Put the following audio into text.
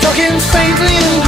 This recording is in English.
talking faintly